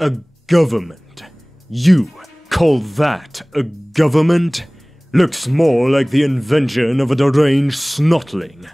A government? You call that a government? Looks more like the invention of a deranged snotling.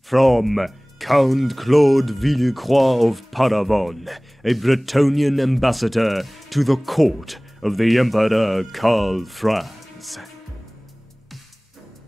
From Count Claude Villecroix of Parravon, a Bretonnian ambassador to the court of the Emperor Karl Franz.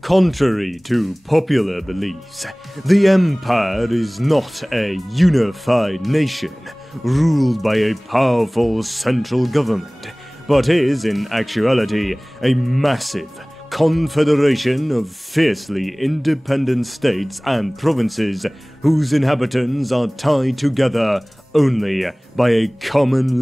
Contrary to popular beliefs, the Empire is not a unified nation ruled by a powerful central government, but is in actuality a massive confederation of fiercely independent states and provinces whose inhabitants are tied together only by a common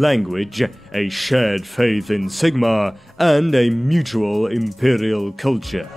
language, a shared faith in Sigmar, and a mutual imperial culture.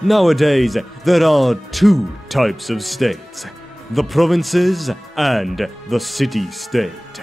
Nowadays, there are two types of states the provinces and the city state.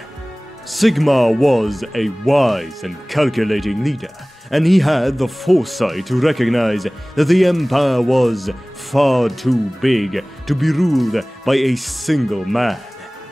Sigmar was a wise and calculating leader, and he had the foresight to recognize that the empire was far too big to be ruled by a single man.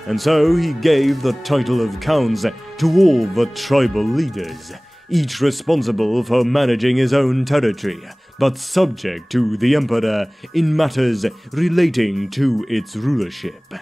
And so he gave the title of counts to all the tribal leaders, each responsible for managing his own territory, but subject to the emperor in matters relating to its rulership.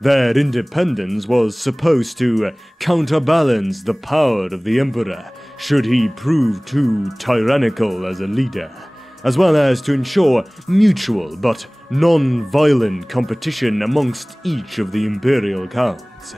Their independence was supposed to counterbalance the power of the emperor should he prove too tyrannical as a leader, as well as to ensure mutual but non-violent competition amongst each of the imperial counts.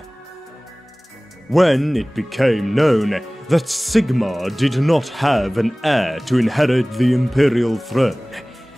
When it became known that Sigmar did not have an heir to inherit the imperial throne,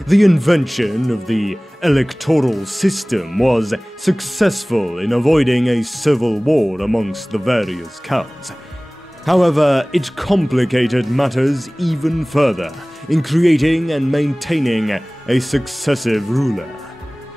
the invention of the electoral system was successful in avoiding a civil war amongst the various counts. However, it complicated matters even further in creating and maintaining a successive ruler.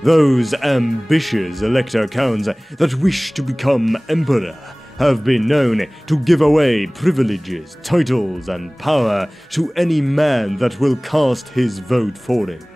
Those ambitious elector counts that wish to become emperor have been known to give away privileges, titles, and power to any man that will cast his vote for him.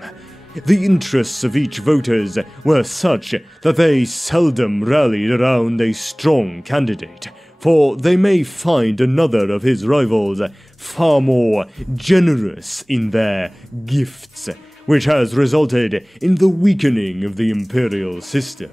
The interests of each voters were such that they seldom rallied around a strong candidate, for they may find another of his rivals far more generous in their gifts, which has resulted in the weakening of the imperial system.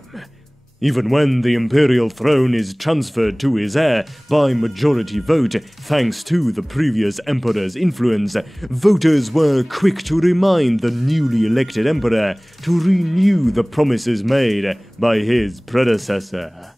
Even when the imperial throne is transferred to his heir by majority vote, thanks to the previous emperor's influence, voters were quick to remind the newly elected emperor to renew the promises made by his predecessor.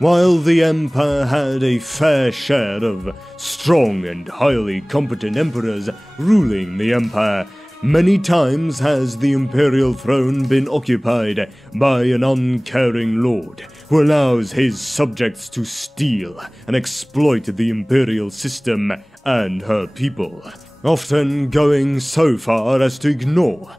While the empire had a fair share of strong and highly competent emperors ruling the empire, Many times has the imperial throne been occupied by an uncaring lord who allows his subjects to steal and exploit the imperial system and her people, often going so far as to ignore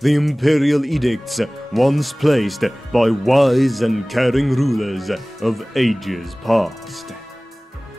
the imperial edicts once placed by wise and caring rulers of ages past.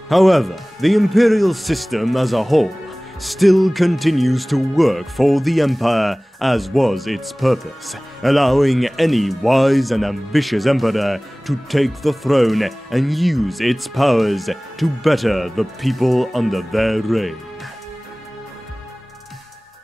However, the imperial system as a whole still continues to work for the Empire as was its purpose, allowing any wise and ambitious emperor to take the throne and use its powers to better the people under their reign.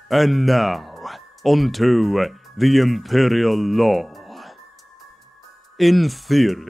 And now, onto the Imperial Law. In theory,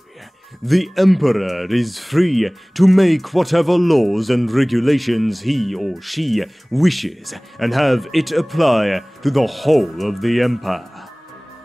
the Emperor is free to make whatever laws and regulations he or she wishes and have it apply to the whole of the Empire.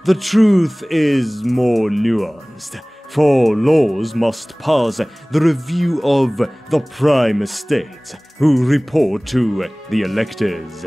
The truth is more nuanced, for laws must pass the review of the Prime Estates, who report to the electors.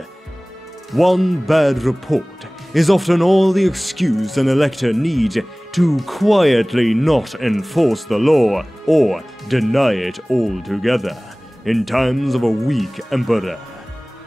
One bad report is often all the excuse an elector needs to quietly not enforce the law or deny it altogether in times of a weak emperor.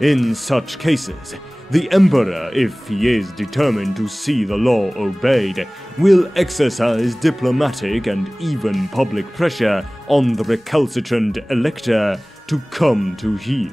In such cases, the emperor, if he is determined to see the law obeyed, will exercise diplomatic and even public pressure on the recalcitrant elector to come to heel.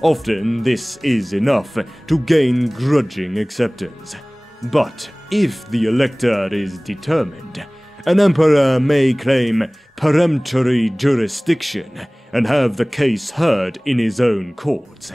Often this is enough to gain grudging acceptance. But if the elector is determined, an emperor may claim peremptory jurisdiction and have the case heard in his own courts.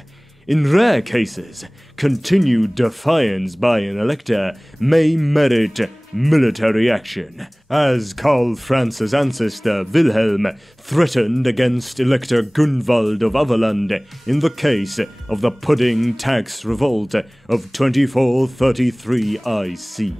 In rare cases, continued defiance by an elector may merit military action, as Karl Franz's ancestor Wilhelm threatened against Elector Gunwald of Averland in the case of the Pudding Tax Revolt of 2433 IC.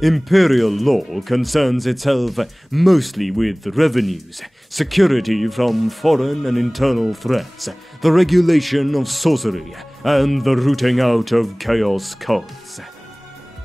Imperial law concerns itself mostly with revenues, security from foreign and internal threats, the regulation of sorcery, and the rooting out of chaos cults.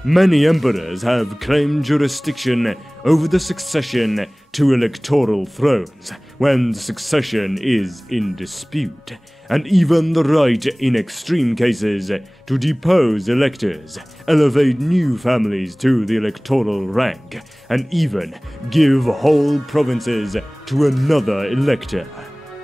Many emperors have claimed jurisdiction over the succession to electoral thrones when the succession is in dispute, and even the right in extreme cases to depose electors, elevate new families to the electoral rank, and even give whole provinces to another elector,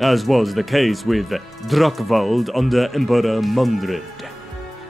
as was the case with Drakwald under Emperor Mandred.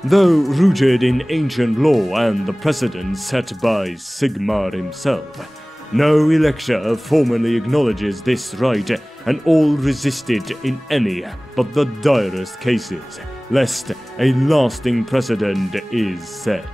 Though rooted in ancient law and the precedent set by Sigmar himself, no elector formally acknowledges this right, and all resist it in any but the direst cases, lest a lasting precedent is set.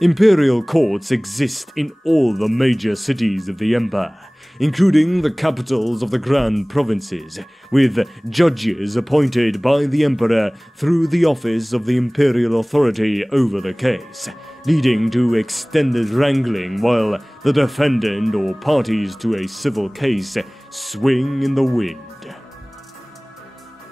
Imperial courts exist in all the major cities of the Empire, including the capitals of the Grand Provinces, with judges appointed by the Emperor through the office of the Imperial Authority over the case, leading to extended wrangling while the defendant or parties to a civil case swing in the wind.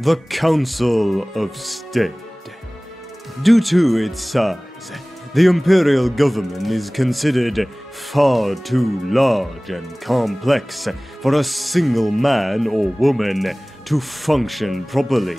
The Council of State. Due to its size, the imperial government is considered far too large and complex for a single man or woman to function properly.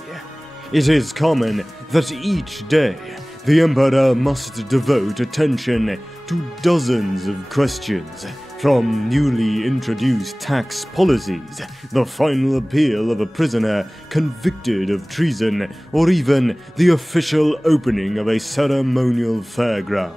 It is common that each day the Emperor must devote attention to dozens of questions, from newly introduced tax policies, the final appeal of a prisoner convicted of treason, or even the official opening of a ceremonial fairground.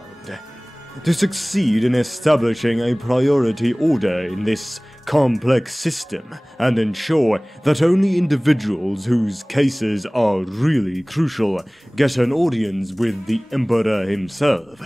To succeed in establishing a priority order in this complex system and ensure that only individuals whose cases are really crucial get an audience with the Emperor himself.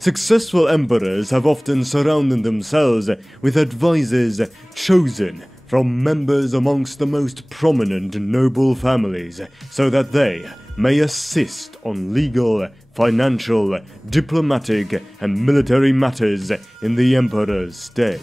Successful emperors have often surrounded themselves with advisors chosen from members amongst the most prominent noble families so that they may assist on legal, financial, diplomatic, and military matters in the Emperor's stead.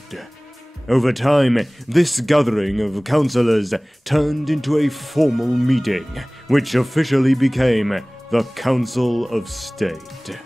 Over time, this gathering of councillors turned into a formal meeting, which officially became the Council of State.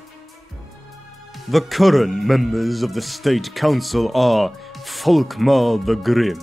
The current members of the State Council are Volkmar the Grim,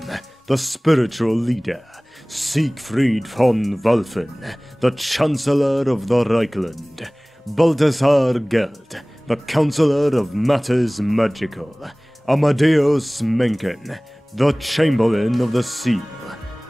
the spiritual leader, Siegfried von Walfen, the Chancellor of the Reikland, Balthasar Gelt, the Counselor of Matters Magical, Amadeus Menken, the Chamberlain of the Seal,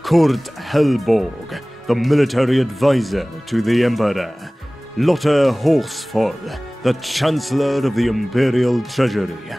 Kurt Helborg, the military advisor to the Emperor, Lotte Horsfall, the Chancellor of the Imperial Treasury,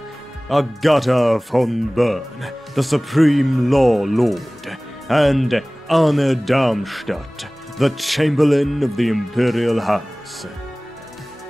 Agatha von Bern, the Supreme Law Lord, and Arne Darmstadt, the Chamberlain of the Imperial House.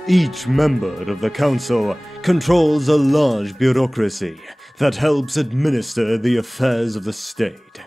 Each member of the Council controls a large bureaucracy that helps administer the affairs of the state.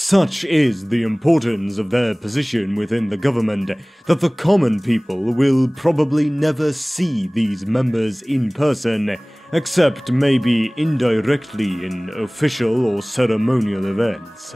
Such is the importance of their position within the government that the common people will probably never see these members in person, except maybe indirectly in official or ceremonial events.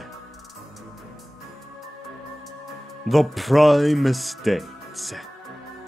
The Prime Estates.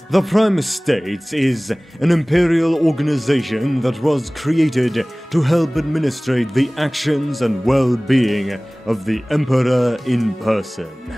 The Prime States is an imperial organization that was created to help administrate the actions and well-being of the Emperor in person.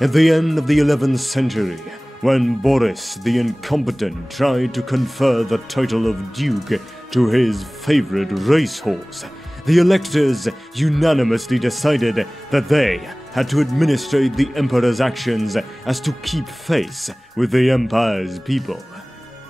At the end of the 11th century, when Boris the Incompetent tried to confer the title of Duke to his favorite racehorse, the electors unanimously decided that they had to administrate the Emperor's actions as to keep face with the Empire's people.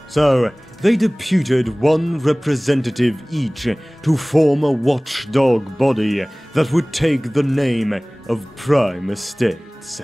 So, they deputed one representative each to form a watchdog body that would take the name of Prime Estates.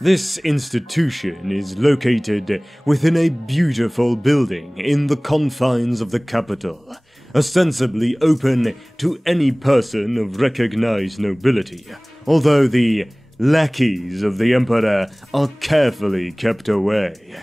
This institution is located within a beautiful building in the confines of the capital, ostensibly open to any person of recognized nobility, although the lackeys of the Emperor are carefully kept away.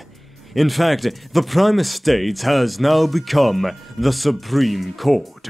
In fact, the Prime Estates has now become the Supreme Court.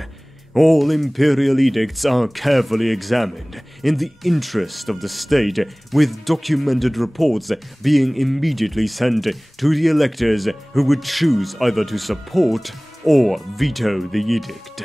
All imperial edicts are carefully examined in the interest of the state, with documented reports being immediately sent to the electors who would choose either to support or veto the edict.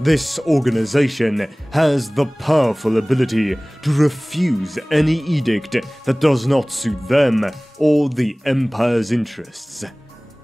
This organization has the powerful ability to refuse any edict that does not suit them or the Empire's interests,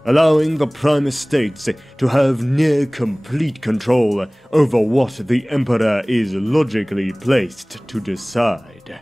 allowing the Prime Estates to have near complete control over what the Emperor is logically placed to decide.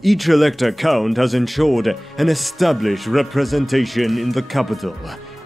Each elector count has ensured an established representation in the capital,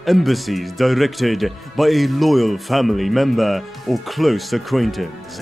embassies directed by a loyal family member or close acquaintance.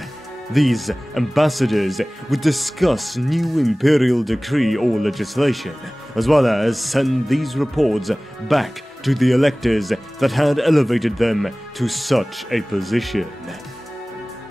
These ambassadors would discuss new imperial decree or legislation, as well as send these reports back to the electors that had elevated them to such a position.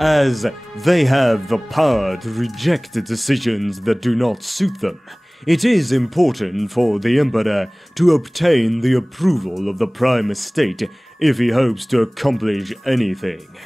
As they have the power to reject decisions that do not suit them, it is important for the Emperor to obtain the approval of the Prime Estate if he hopes to accomplish anything.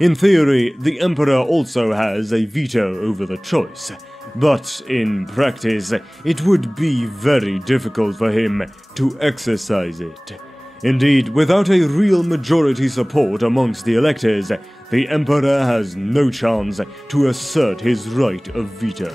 In theory, the Emperor also has a veto over the choice, but in practice, it would be very difficult for him to exercise it. Indeed, without a real majority support amongst the electors, the Emperor has no chance to assert his right of veto.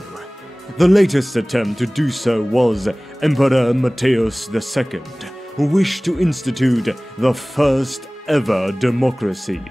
The latest attempt to do so was Emperor Matthias II, who wished to institute the first ever democracy.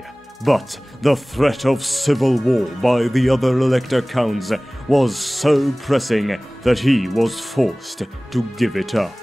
But the threat of civil war by the other elector counts was so pressing that he was forced to give it up.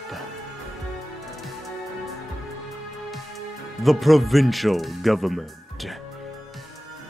The provincial government.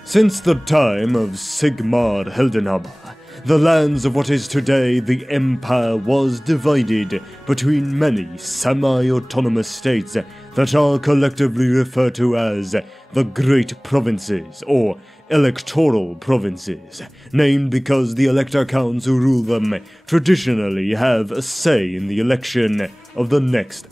Since the time of Sigmar Heldenhammer, the lands of what is today the Empire was divided between many semi-autonomous states that are collectively referred to as the Great Provinces or electoral provinces, named because the elector counts who rule them traditionally have a say in the election of the next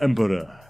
emperor.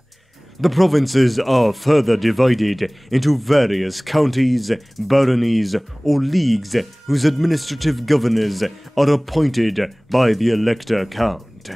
The provinces are further divided into various counties, baronies, or leagues whose administrative governors are appointed by the elector count.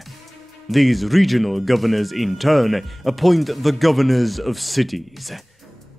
These regional governors, in turn, appoint the governors of cities.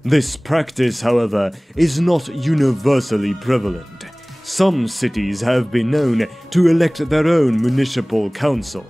This practice, however, is not universally prevalent. Some cities have been known to elect their own municipal council.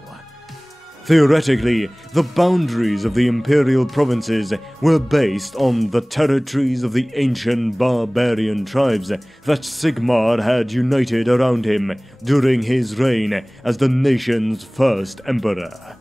Theoretically, the boundaries of the imperial provinces were based on the territories of the ancient barbarian tribes that Sigmar had united around him during his reign as the nation's first emperor.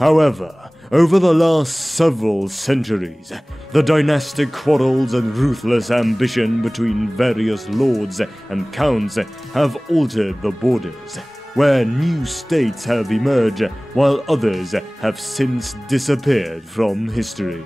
However, over the last several centuries, the dynastic quarrels and ruthless ambition between various lords and counts have altered the borders where new states have emerged while others have since disappeared from history.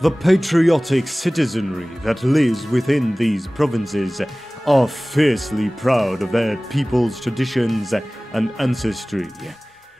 The patriotic citizenry that lives within these provinces are fiercely proud of their people's traditions and ancestry.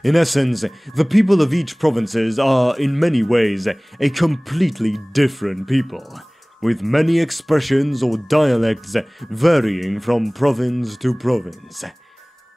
In essence, the people of each provinces are in many ways a completely different people with many expressions or dialects varying from province to province.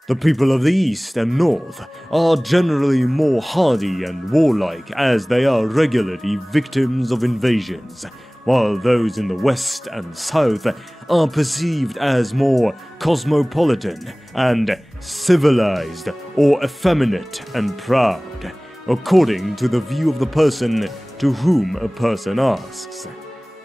The people of the East and North are generally more hardy and warlike as they are regularly victims of invasions, while those in the West and South are perceived as more cosmopolitan and civilized or effeminate and proud, according to the view of the person to whom a person asks.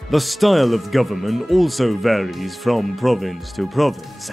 The style of government also varies from province to province.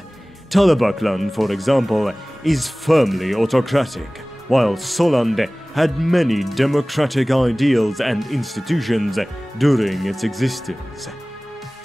Talabecland, for example, is firmly autocratic, while Solland had many democratic ideals and institutions during its existence.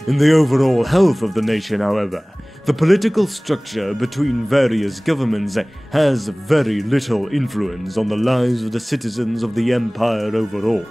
In the overall health of the nation, however, the political structure between various governments has very little influence on the lives of the citizens of the empire overall,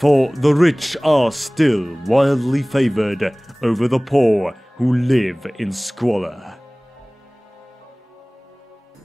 for the rich are still wildly favored over the poor who live in squalor.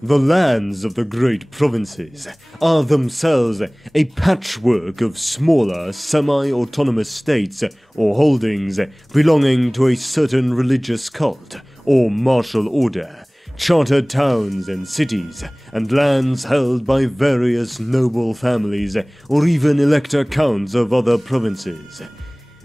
The lands of the great provinces are themselves a patchwork of smaller semi-autonomous states or holdings belonging to a certain religious cult or martial order, chartered towns and cities, and lands held by various noble families or even elector counts of other provinces.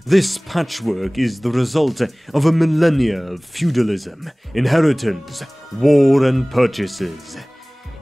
This patchwork is the result of a millennia of feudalism, inheritance, war, and purchases.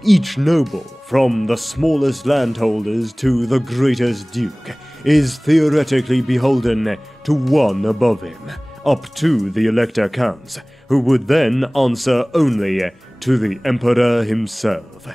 Each noble, from the smallest landholders to the greatest duke, is theoretically beholden to one above him, up to the elector counts, who would then answer only to the emperor himself.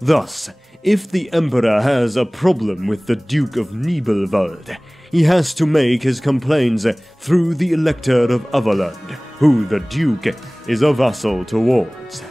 Thus, if the emperor has a problem with the Duke of Nibelwald, he has to make his complaints through the Elector of Averland, who the Duke is a vassal towards.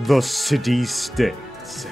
The City States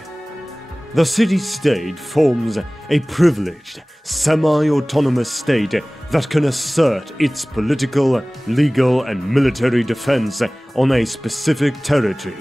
The city-state forms a privileged, semi-autonomous state that can assert its political, legal, and military defense on a specific territory,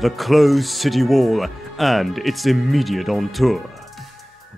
the closed city wall, and its immediate entour.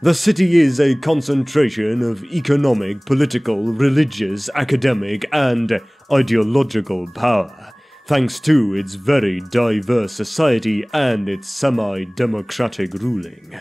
The city is a concentration of economic, political, religious, academic, and ideological power, thanks to its very diverse society and its semi-democratic ruling.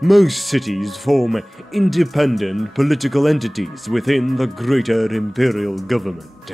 Most cities form independent political entities within the greater imperial government.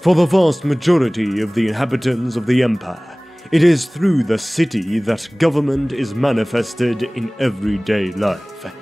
For the vast majority of the inhabitants of the empire, it is through the city that government is manifested in everyday life.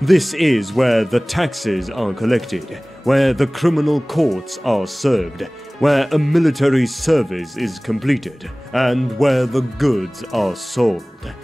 This is where the taxes are collected, where the criminal courts are served, where a military service is completed, and where the goods are sold.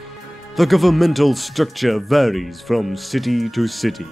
The governmental structure varies from city to city.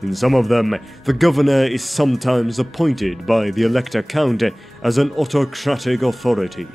In some of them, the governor is sometimes appointed by the elector count as an autocratic authority,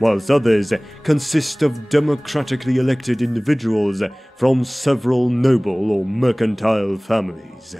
whilst others consist of democratically elected individuals from several noble or mercantile families.